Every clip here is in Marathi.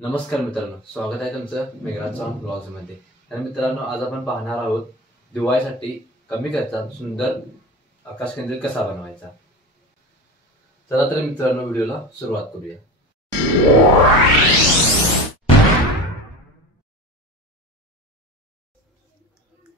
नमस्कार मित्रांनो स्वागत आहे तुमचं मेघराज चव्हाण ब्लॉग्समध्ये तर मित्रांनो आज आपण पाहणार आहोत दिवाळीसाठी कमी खर्चात सुंदर आकाशकंदील कसा बनवायचा? चला तर मित्रांनो व्हिडिओला सुरुवात करूया.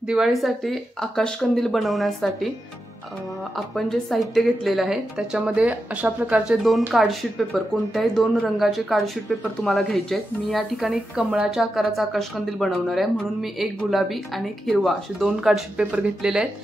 दिवाळीसाठी आकाशकंदील बनवण्यासाठी आपण जे साहित्य घेतलेलं आहे त्याच्यामध्ये अशा प्रकारचे दोन कार्डशीट पेपर कोणत्याही दोन रंगाचे कार्डशीट पेपर तुम्हाला घ्यायचे आहेत. मी या ठिकाणी कमळाच्या आकाराचा आकाशकंदील बनवणार आहे. म्हणून मी एक गुलाबी आणि एक हिरवा असे दोन कार्डशीट पेपर घेतलेले आहेत.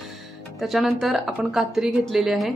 त्याच्यानंतर आपण कात्री घेतलेली आहे.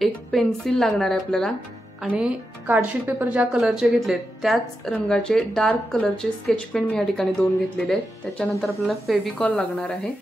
एक पेन्सिल लागणार आहे आपल्याला. आणि कार्डशीट पेपर ज्या कलरचे घेतलेत त्याच रंगाचे डार्क कलरचे स्केच पेन मी या ठिकाणी दोन घेतलेले आहेत. त्याच्यानंतर आपल्याला फेविकॉल लागणार आहे.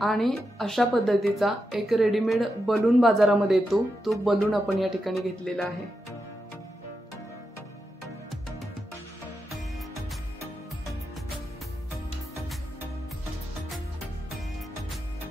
आणि अशा पद्धतीचा एक रेडीमेड बलून बाजारामध्ये येतो. तो बलून आपण या ठिकाणी घेतलेला आहे.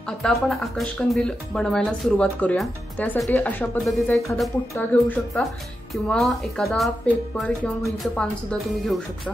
आता आपण आकाशकंदील बनवायला सुरुवात करूया. त्यासाठी अशा पद्धतीचा एखादा पुट्टा घेऊ शकता किंवा एखादा पेपर किंवा वहीचं पान सुद्धा तुम्ही घेऊ शकता.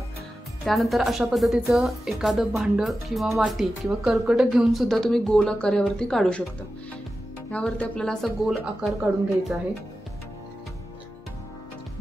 त्यानंतर अशा पद्धतीचं एखादं भांडं किंवा वाटी किंवा कर्कट घेऊन सुद्धा तुम्ही गोल आकारावरती काढू शकता. यावरती आपल्याला असा गोल आकार काढून घ्यायचा आहे.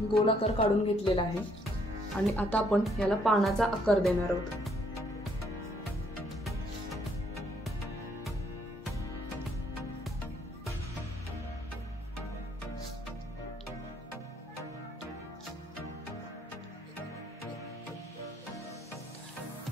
गोल आकार काढून घेतलेला आहे. आणि आता आपण याला पानाचा आकार देणार आहोत.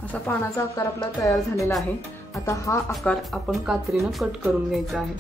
असा पानाचा आकार आपला तयार झालेला आहे. आता हा आकार आपण कात्रीनं कट करून घ्यायचा आहे.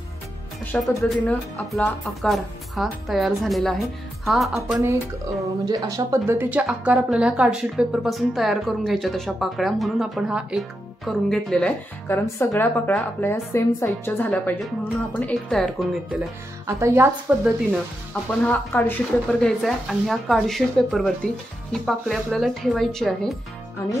अशा पद्धतीनं आपला आकार हा तयार झालेला आहे. हा आपण एक म्हणजे अशा पद्धतीचे आकार आपल्याला ह्या कार्डशीट पेपरपासून तयार करून घ्यायच्यात अशा पाकळ्या. म्हणून आपण हा एक करून घेतलेला आहे. कारण सगळ्या पाकळ्या आपल्या या सेम साईजच्या झाल्या पाहिजेत म्हणून आपण एक तयार करून घेतलेला आहे. आता याच पद्धतीनं आपण हा कार्डशीट पेपर घ्यायचा आहे आणि ह्या कार्डशीट पेपरवरती ही पाकळी आपल्याला ठेवायची आहे आणि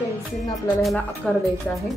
पेन्सिलनं आपल्याला ह्याला आकार द्यायचा आहे.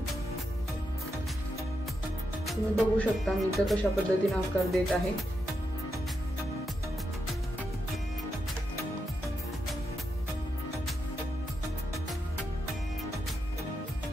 तुम्ही बघू शकता मी तर कशा पद्धतीने आकार देत आहे.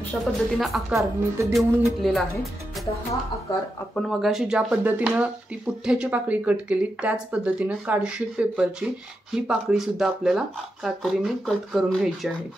अशा पद्धतीनं आकार मी इथं देऊन घेतलेला आहे. आता हा आकार आपण मगाशी ज्या पद्धतीनं ती पुठ्ठ्याची पाकळी कट केली त्याच पद्धतीनं कार्डशीट पेपरची ही पाकळीसुद्धा आपल्याला कातरीने कट करून घ्यायची आहे.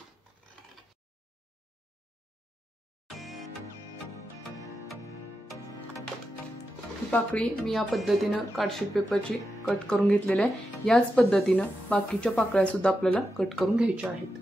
ही पाकळी मी या पद्धतीनं कार्डशीट पेपरची कट करून घेतलेली आहे. याच पद्धतीनं बाकीच्या पाकळ्या सुद्धा आपल्याला कट करून घ्यायच्या आहेत.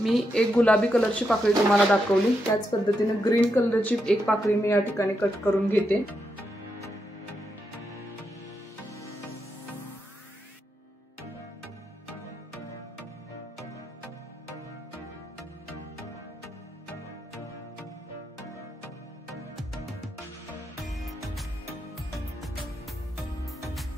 मी एक गुलाबी कलरची पाकळी तुम्हाला दाखवली. त्याच पद्धतीने ग्रीन कलरची एक पाकळी मी या ठिकाणी कट करून घेते.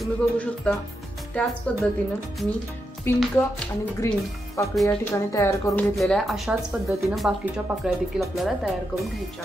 तुम्ही बघू शकता त्याच पद्धतीनं मी पिंक आणि ग्रीन पाकळी या ठिकाणी तयार करून घेतलेल्या आहे. अशाच पद्धतीनं बाकीच्या पाकळ्या देखील आपल्याला तयार करून घ्यायच्या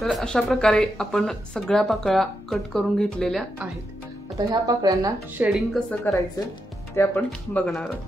तर अशा प्रकारे आपण सगळ्या पाकळ्या कट करून घेतलेल्या आहेत. आता ह्या पाकळ्यांना शेडिंग कसं करायचं ते आपण बघणार आहोत.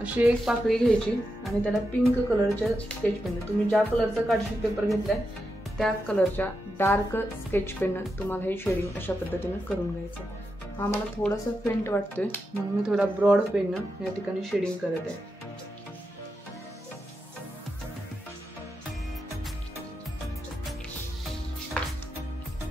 अशी एक पाकळी घ्यायची आणि त्याला पिंक कलरच्या स्केच पेन तुम्ही ज्या कलरचा कार्डशीट पेपर घेतलाय त्या कलरच्या डार्क स्केच पेननं तुम्हाला हे शेडिंग अशा पद्धतीनं करून घ्यायचं हा मला थोडासा फेंट वाटतोय म्हणून मी थोडा ब्रॉड पेननं या ठिकाणी शेडिंग करत आहे.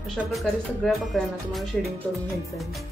अशा प्रकारे सगळ्या पकड्यांना तुम्हाला शेडिंग करून घ्यायचं आहे.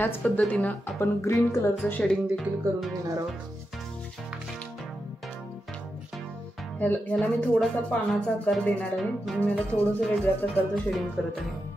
याच पद्धतीनं आपण ग्रीन कलरचं शेडिंग देखील करून घेणार आहोत. ह्याला मी थोडासा पानाचा आकार देणार आहे. म्हणून याला थोडंसं वेगळ्या प्रकारचं शेडिंग करत आहे.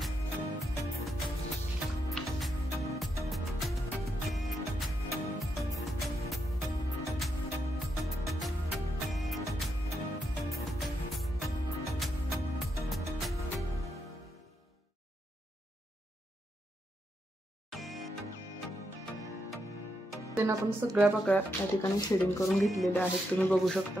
त्यांना आपण सगळ्या पाकळ्या या ठिकाणी शेडिंग करून घेतलेल्या आहेत. तुम्ही बघू शकता.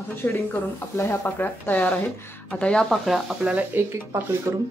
असं शेडिंग करून आपल्या ह्या पाकळ्या तयार आहेत. आता या पाकळ्या आपल्याला एक एक पाकळी करून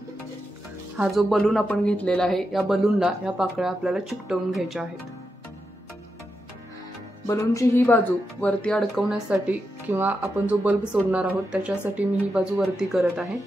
हा जो बलून आपण घेतलेला आहे या बलूनला या पाकळ्या आपल्याला चिकटवून घ्यायच्या आहेत. बलूनची ही बाजू वरती अडकवण्यासाठी किंवा आपण जो बल्ब सोडणार आहोत त्याच्यासाठी मी ही बाजू वरती करत आहे.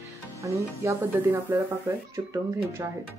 आणि या पद्धतीने आपल्याला पाकळ्या चिकटवून घ्यायच्या आहेत.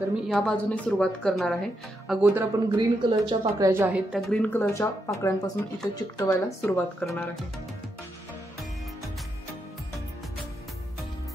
तर मी या बाजूने सुरुवात करणार आहे. अगोदर आपण ग्रीन कलरच्या पाकळ्या ज्या आहेत त्या ग्रीन कलरच्या पाकळ्यांपासून इथे चिकटवायला सुरुवात करणार आहे.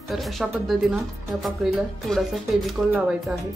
तर अशा पद्धतीनं या पाकळीला थोडासा फेविकॉल लावायचा आहे.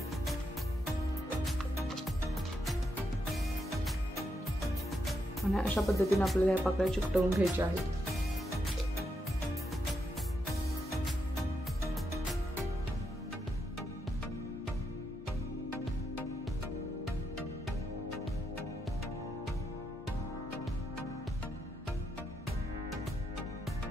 आणि अशा पद्धतीने आपल्याला या पाकळ्या चिकटवून घ्यायच्या आहेत.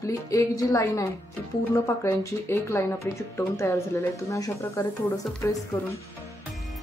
आपली एक जी लाईन आहे ती पूर्ण पाकळ्यांची एक लाईन आपली चिकटवून तयार झालेली आहे. तुम्ही अशा प्रकारे थोडंसं प्रेस करून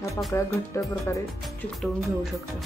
या पाकळ्या घट्ट प्रकारे चिकटवून घेऊ शकता.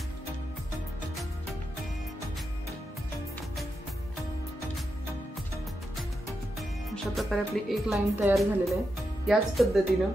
अशा प्रकारे आपली एक लाईन तयार झालेली आहे. याच पद्धतीनं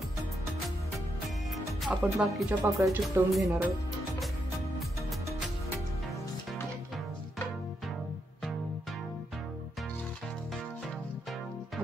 आपण बाकीच्या पाकळ्या चिकटवून घेणार आहोत.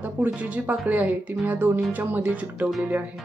आता पुढची जी पाकळी आहे ती मी या दोन्हींच्या मध्ये चिकटवलेली आहे.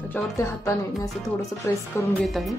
त्याच्यावरती हाताने मी असं थोडंसं प्रेस करून घेत आहे.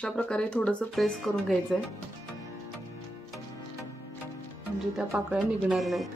अशा प्रकारे थोडंसं प्रेस करून घ्यायचं आहे म्हणजे त्या पाकळ्या निघणार नाहीत.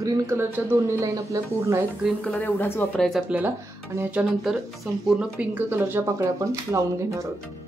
ग्रीन कलरच्या दोन्ही लाईन आपल्या पूर्ण आहेत. ग्रीन कलर एवढाच वापरायचा आपल्याला. आणि ह्याच्यानंतर संपूर्ण पिंक कलरच्या पाकळ्या आपण लावून घेणार आहोत.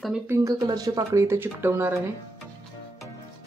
आता मी पिंक कलरची पाकळी इथे चिकटवणार आहे.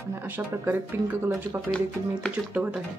आणि अशा प्रकारे पिंक कलरची पाकळी देखील मी इथे चिकटवत आहे.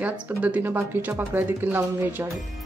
याच पद्धतीनं बाकीच्या पाकळ्या देखील लावून घ्यायच्या आहेत.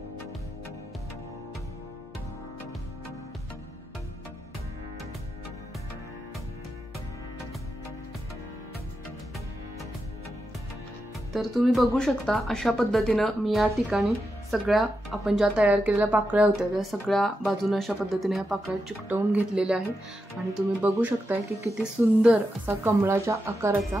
तर तुम्ही बघू शकता अशा पद्धतीनं मी या ठिकाणी सगळ्या आपण ज्या तयार केलेल्या पाकळ्या होत्या त्या सगळ्या बाजूने अशा पद्धतीने ह्या पाकळ्या चिकटवून घेतलेल्या आहेत. आणि तुम्ही बघू शकताय की किती सुंदर असा कमळाच्या आकाराचा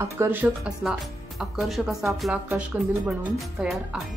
आकर्षक असला आकर्षक असा आपला आकाशकंदील बनवून तयार आहे.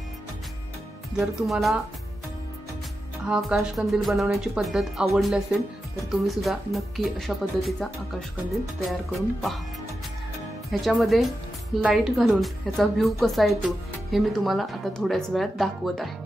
जर तुम्हाला हा आकाशकंदील बनवण्याची पद्धत आवडली असेल तर तुम्ही सुद्धा नक्की अशा पद्धतीचा आकाशकंदील तयार करून पहा. ह्याच्यामध्ये लाइट घालून ह्याचा व्ह्यू कसा येतो हे मी तुम्हाला आता थोड्याच वेळात दाखवत आहे.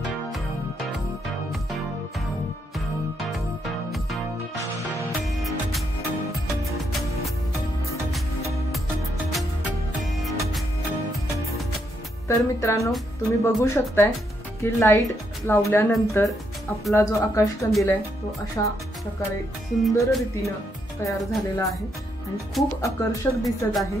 तर मित्रांनो तुम्ही बघू शकताय की लाइट लावल्यानंतर आपला जो आकाशकंदील आहे तो अशा प्रकारे सुंदर रीतीनं तयार झालेला आहे आणि खूप आकर्षक दिसत आहे.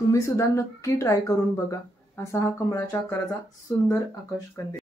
तुम्ही सुद्धा नक्की ट्राय करून बघा. असा हा कमळाच्या आकाराचा सुंदर आकाशकंदील